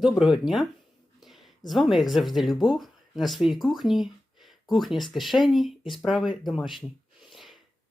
Доброго дня! З вами, як завжди, Любов на своїй кухні, кухня з кишені і справи домашні.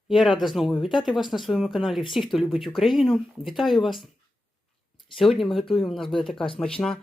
Я рада знову вітати вас на своєму каналі. Всі, хто любить Україну, вітаю вас. Сьогодні ми готуємо, у нас буде така смачна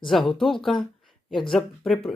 заготовка, як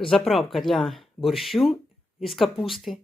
заправка для борщу із капусти.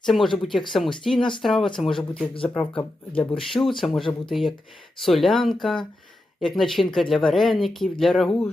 Це може бути як самостійна страва, це може бути як заправка для борщу, це може бути як солянка, як начинка для вареників, для рагу.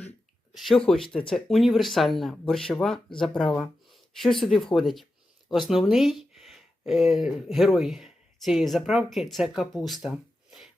Що хочете, це універсальна борщова заправа. Що сюди входить? Основний е, герой цієї заправки це капуста.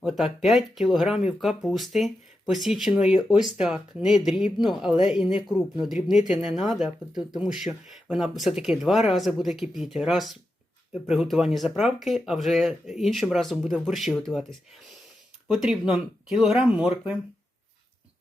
Отак, 5 кілограмів капусти, посіченої ось так, не дрібно, але і не крупно. Дрібнити не треба, тому що вона все-таки два рази буде кипіти. Раз при готуванні заправки, а вже іншим разом буде в борщі готуватись. Потрібно кілограм моркви,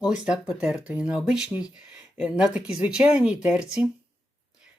ось так потертої, на обичній, е, на такій звичайній терці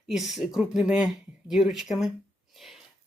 із крупними дірочками.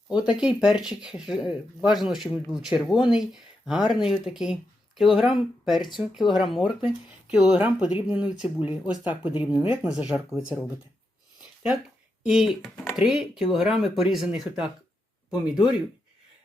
Отакий перчик, е, бажано, щоб він був червоний, гарний отакий. Кілограм перцю, кілограм моркви, кілограм подрібненої цибулі. Ось так подрібнено, як на зажарку ви це робите. Так? І 3 кілограми порізаних отак помідорів.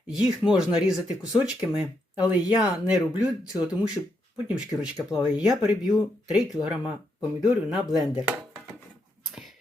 Їх можна різати кусочками, але я не роблю цього, тому що потім шкірочка плаває. Я переб'ю 3 кг помідорів на блендер.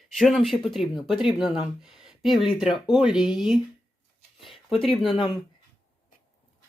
Що нам ще потрібно? Потрібно нам пів літра олії, потрібно нам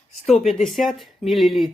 150 мл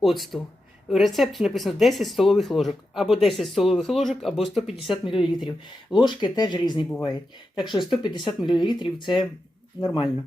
оцту. В рецепті написано 10 столових ложок. Або 10 столових ложок, або 150 мл. Ложки теж різні бувають. Так що 150 мл це нормально.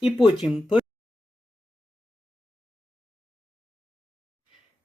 І потім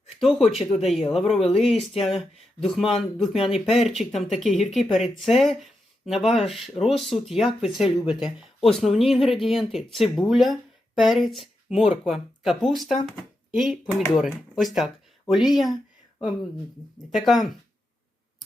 Хто хоче, додає лаврове листя, духман, духмяний перчик, там такий гіркий перець. Це на ваш розсуд, як ви це любите. Основні інгредієнти цибуля, перець, морква, капуста і помідори. Ось так. Олія, ем, така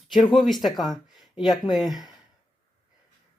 черговість така, як ми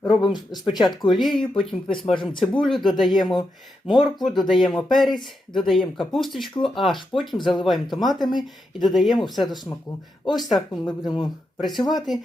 робимо спочатку олію, потім посмажимо цибулю, додаємо моркву, додаємо перець, додаємо капусточку, аж потім заливаємо томатами і додаємо все до смаку. Ось так ми будемо працювати.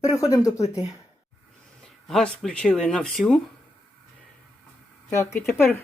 Переходимо до плити. Газ включили на всю. Так, і тепер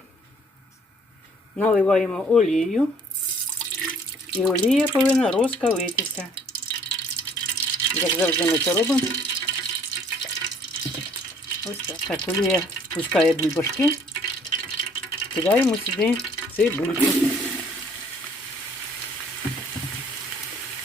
наливаємо олію. І олія повинна розкалитися. Як завжди ми це робимо. Ось так. Так, олія пускає бульбашки. Кидаємо сюди цибульку.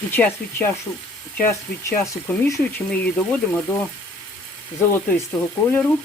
І час від часу, час від часу помішуючи, ми її доводимо до золотистого кольору,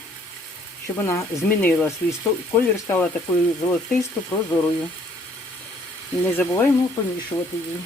щоб вона змінила свій колір, стала такою золотисто прозорою. Не забуваємо помішувати її.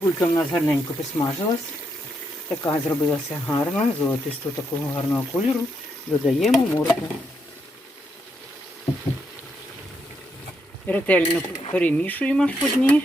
Булька в нас гарненько посмажилась. Така зробилася гарна, золотисто такого гарного кольору. Додаємо моркву. Ретельно перемішуємо по дні.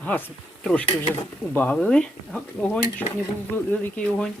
Газ трошки вже убавили огонь, щоб не був великий огонь.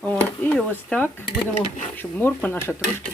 От, і ось так будемо, щоб морква наша трошки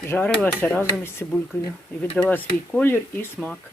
прожарилася разом із цибулькою і віддала свій колір і смак.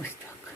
Ось так.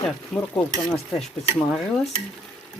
Так, морковка у нас теж підсмажилась.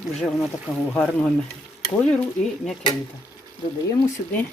Вже вона такого гарного кольору і м'якенька. Додаємо сюди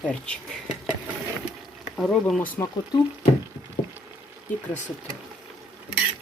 перчик. Робимо смакоту і красоту.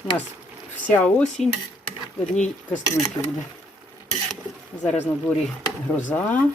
У нас вся осінь в одній каструльці буде. Зараз на дворі гроза,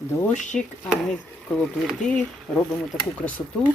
дощик, а ми коло плити робимо таку красоту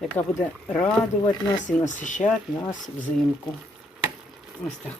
яка буде радувати нас і насищати нас взимку. Ось так.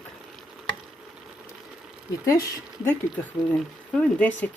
І теж декілька хвилин, хвилин 10.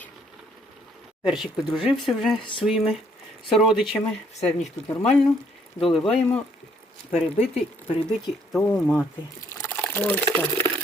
Перчик подружився вже зі своїми сородичами, все в них тут нормально. Доливаємо перебиті, перебиті томати. Ось так.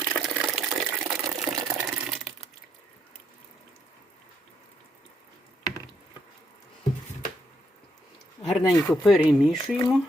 Гарненько перемішуємо,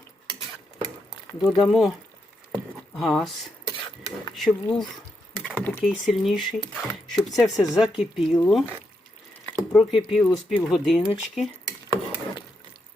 додамо газ, щоб був такий сильніший, щоб це все закипіло, прокипіло з півгодиночки.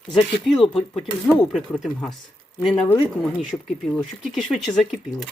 закипіло, потім знову прикрутимо газ. Не на великому огні, щоб кипіло, щоб тільки швидше закипіло.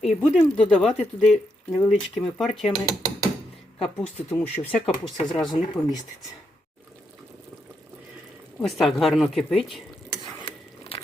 І будемо додавати туди невеличкими партіями капусти, тому що вся капуста зразу не поміститься. Ось так гарно кипить.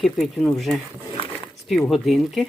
Кипить воно вже з півгодинки.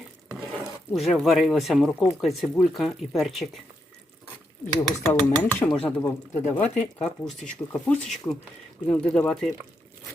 Уже варилася морковка, цибулька і перчик. Його стало менше, можна додавати капусточку. Капусточку будемо додавати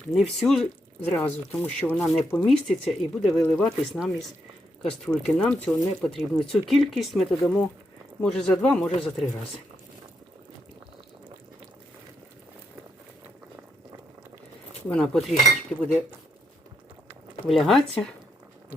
не всю зразу, тому що вона не поміститься і буде виливатись нам із каструльки. Нам цього не потрібно. Цю кількість ми додамо може за два, може за три рази. Вона потрішечки буде влягатися,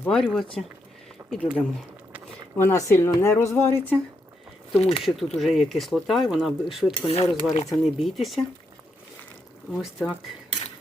варюватися і додамо. Вона сильно не розвариться, тому що тут вже є кислота, і вона швидко не розвариться, не бійтеся. Ось так.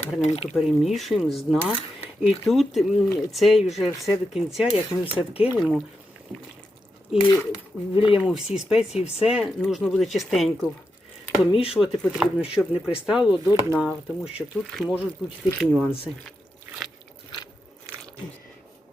Гарненько перемішуємо з дна. І тут це вже все до кінця, як ми все вкинемо. І вильємо всі спеції, все нужно буде частенько помішувати потрібно, щоб не пристало до дна, тому що тут можуть бути такі нюанси.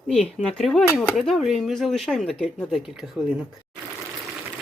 І накриваємо, придавлюємо і залишаємо на декілька хвилинок.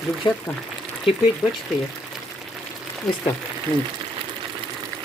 Дівчатка, кипить, бачите як? Ось так.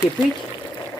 Кипить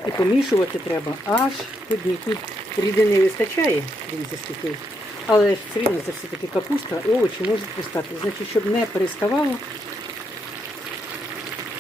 і помішувати треба аж тоді. Тут рідини вистачає, дивіться скільки. Але ж все рівно це все-таки капуста і овочі можуть пристати. Значить, щоб не переставало,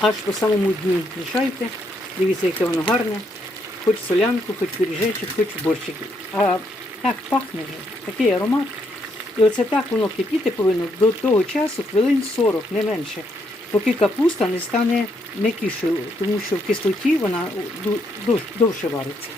аж по самому дні мішайте. Дивіться, яке воно гарне. Хоч солянку, хоч пиріжечок, хоч борщик. А так пахне, такий аромат. І оце так воно кипіти повинно до того часу, хвилин 40, не менше, поки капуста не стане м'якішою, тому що в кислоті вона довше вариться.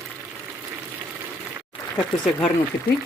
Так ось як гарно кипить.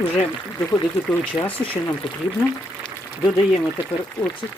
Вже доходить до того часу, що нам потрібно. Додаємо тепер оцет.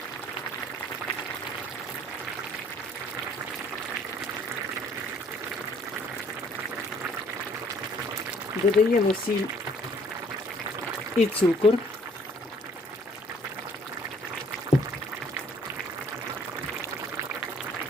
Додаємо сіль і цукор.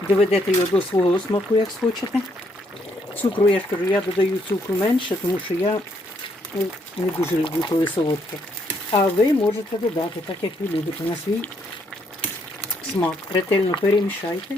Доведете його до свого смаку, як схочете. Цукру, я ж кажу, я додаю цукру менше, тому що я ну, не дуже люблю, коли солодке. А ви можете додати, так як ви любите, на свій смак. Ретельно перемішайте.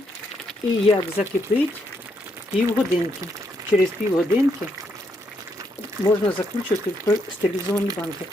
І як закипить півгодинки. Через півгодинки можна закручувати в стерилізовані банки.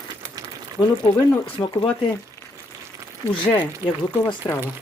Воно повинно смакувати уже як готова страва.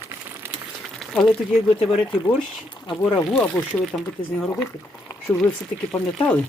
Але тоді, як будете варити борщ або рагу, або що ви там будете з нього робити, щоб ви все-таки пам'ятали,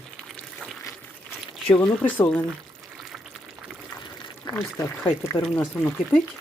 що воно присолене. Ось так, хай тепер у нас воно кипить.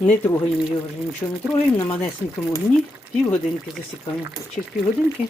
Не трогаємо його нічого не трогаємо, на малесенькому вогні півгодинки засікаємо. Через півгодинки,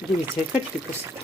дивіться, яка тільки красота.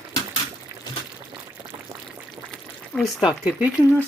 Ось так кипить у нас.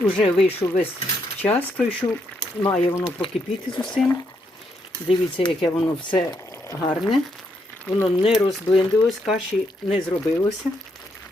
Уже вийшов весь час, пройшов, має воно прокипіти з усім. Дивіться, яке воно все гарне. Воно не розблиндилось, каші не зробилося,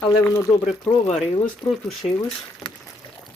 але воно добре проварилось, протушилось,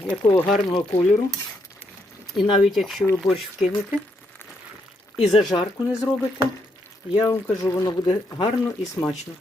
якого гарного кольору. І навіть якщо ви борщ вкинете і зажарку не зробите, я вам кажу, воно буде гарно і смачно.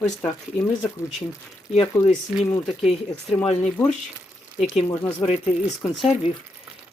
Ось так. І ми закручуємо. Я колись зніму такий екстремальний борщ, який можна зварити із консервів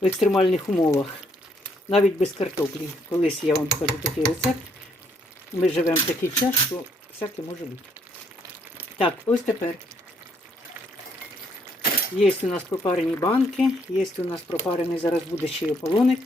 в екстремальних умовах, навіть без картоплі. Колись я вам покажу такий рецепт. Ми живемо в такий час, що всяке може бути. Так, ось тепер. Є у нас пропарені банки, є у нас пропарений, зараз буде ще й ополоник.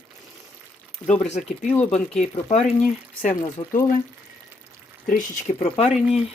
Добре закипіло, банки пропарені, все в нас готове. Трішечки пропарені.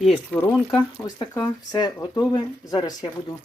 Є воронка ось така, все готове. Зараз я буду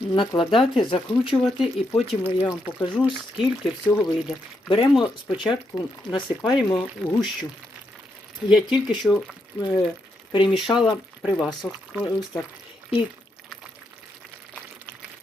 накладати, закручувати і потім я вам покажу, скільки всього вийде. Беремо спочатку, насипаємо гущу. Я тільки що е, перемішала при вас. Ось так. І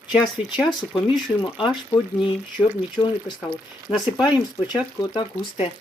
час від часу помішуємо аж по дні, щоб нічого не пискало. Насипаємо спочатку отак густе.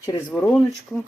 Через вороночку.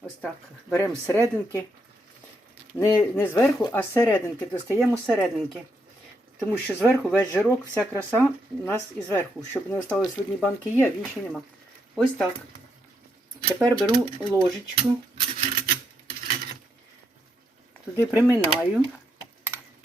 Ось так. Беремо серединки. Не, не зверху, а серединки. Достаємо серединки. Тому що зверху весь жирок, вся краса у нас і зверху. Щоб не осталось в одній банки є, а в іншій нема. Ось так. Тепер беру ложечку, туди приминаю.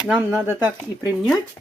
Нам треба так і примняти,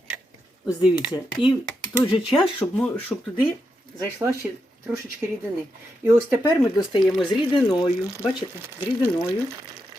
ось дивіться, і в той же час, щоб, щоб туди зайшла ще трошечки рідини. І ось тепер ми достаємо з рідиною, бачите, з рідиною.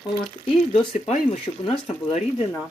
От, і досипаємо, щоб у нас там була рідина.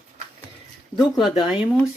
Докладаємо.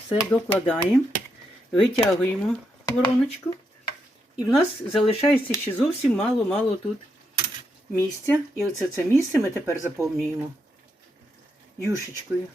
Все докладаємо, витягуємо вороночку. І в нас залишається ще зовсім мало-мало тут місця. І оце це місце ми тепер заповнюємо юшечкою.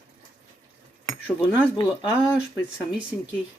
Щоб у нас було аж під самісінький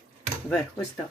верх. Ось так.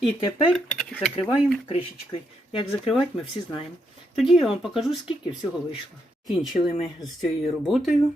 І тепер закриваємо кришечкою. Як закривати, ми всі знаємо. Тоді я вам покажу, скільки всього вийшло. Кінчили ми з цією роботою.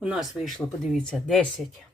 У нас вийшло, подивіться, 10,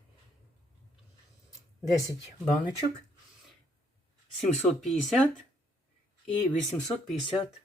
10 баночок, 750 і 850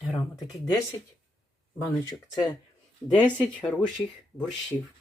грам. Таких 10 баночок. Це 10 хороших борщів.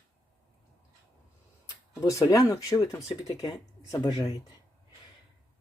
Або солянок, що ви там собі таке забажаєте.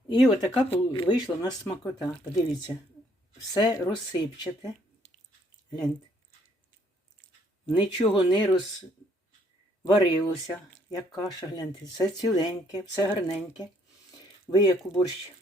І отака вийшла у нас смакота. Подивіться, все розсипчате. Гляньте. Нічого не розварилося, як каша, гляньте. Все ціленьке, все гарненьке. Ви як у борщ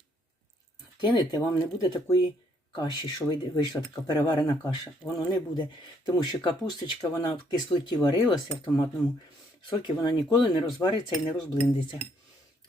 кинете, вам не буде такої каші, що вийшла така переварена каша. Воно не буде. Тому що капусточка, вона в кислоті варилася в томатному сокі, вона ніколи не розвариться і не розблиндиться.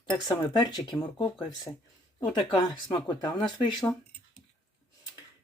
Так само перчики, морковка і все. Отака смакота у нас вийшла.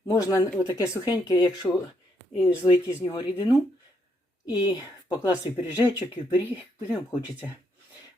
Можна отаке сухеньке, якщо е, злити з нього рідину, і покласти в пиріжечок і в пиріг, куди вам хочеться.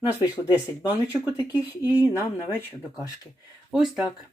У нас вийшло 10 баночок отаких і нам на вечір до кашки. Ось так.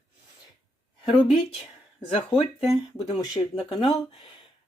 Робіть, заходьте, будемо ще на канал,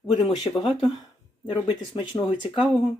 будемо ще багато робити смачного і цікавого.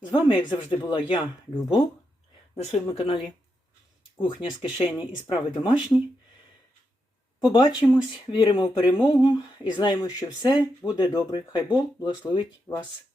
З вами, як завжди, була я, Любов, на своєму каналі Кухня з кишені і справи домашні. Побачимось, віримо в перемогу і знаємо, що все буде добре. Хай Бог благословить вас.